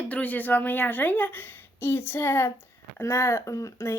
Привіт, друзі! З вами я Женя. І це на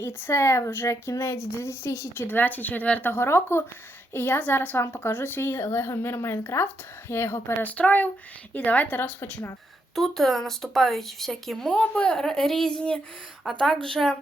і це вже кінець 2024 року. І я зараз вам покажу свій Lego Мір Майнкрафт. Я його перестроїв. І давайте розпочинати. Тут е, наступають всякі моби різні, а також е,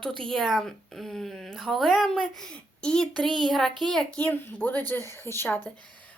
тут є големи і три ігроки, які будуть захищати.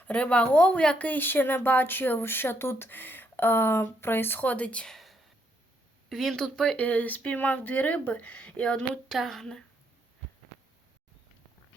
Риболов, який ще не бачив, що тут е, происходить. Він тут е, спіймав дві риби і одну тягне.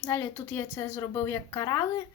Далі тут я це зробив як карали.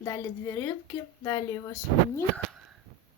Далі дві рибки, далі восьминіг.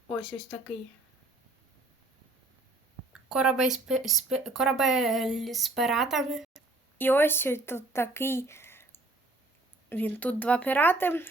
Ось ось такий. Корабель з, пи- корабель з піратами. І ось тут такий. Він тут два пірати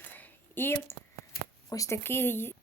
і ось такий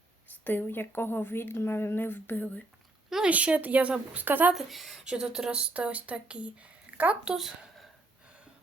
стил, якого відьма не вбили. Ну і ще я забув сказати, що тут росте ось такий кактус.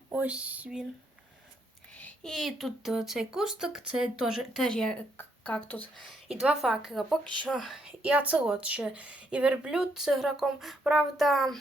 Ось він. І тут цей кустик, це теж, теж є кактус. І два факела. Поки що і оцелот ще. І верблюд з ігроком. Правда,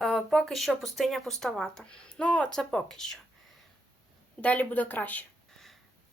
е, поки що пустиня пустовата. Ну, це поки що. Далі буде краще.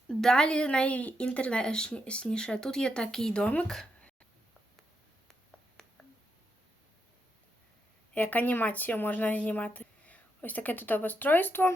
Далі найінтересніше. Тут є такий домик. Як анімацію можна знімати. Ось таке тут обустройство.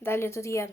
Далі тут є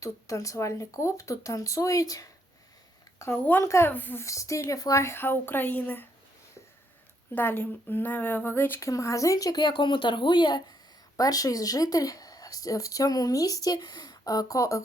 тут танцювальний клуб, тут танцюють. Колонка в стилі флага України. Далі невеличкий магазинчик, в якому торгує перший житель в- цьому місті,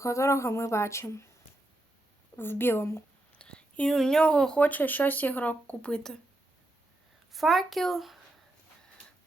котрого ми бачимо в білому. І у нього хоче щось ігрок купити. Факел.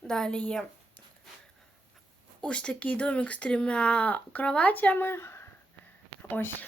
Далі є ось такий домик з трьома кроватями. Ось.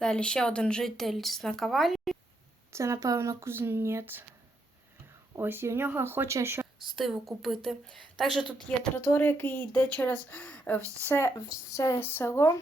Далі ще один житель з наковальні. Це, напевно, кузнець. Ось, і у нього хоче що стиву купити. Також тут є тротуар, який йде через е, все, все село.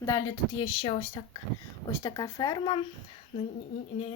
Далі тут є ще ось, так, ось така ферма,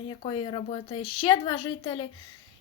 якої працює ще два жителі.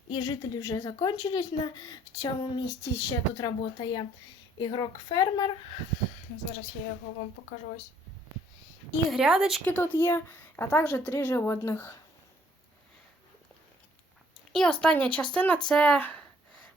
І жителі вже закончились на в цьому місті. Ще тут працює ігрок-фермер. Зараз я його вам покажу. Ось. І грядочки тут є, а також три животних. І остання частина це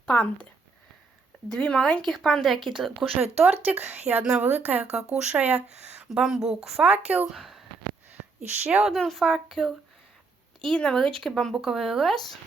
панди. Дві маленьких панди, які кушають тортик, і одна велика, яка кушає бамбук, факел, і ще один факел, і невеличкий бамбуковий лес.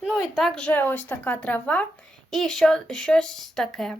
Ну і також ось така трава, і що, щось таке.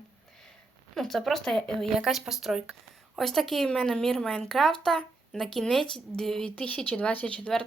Ну, це просто якась постройка. Ось такий у мене мір Майнкрафта на кінець 2024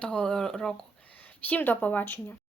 року. Всім до побачення!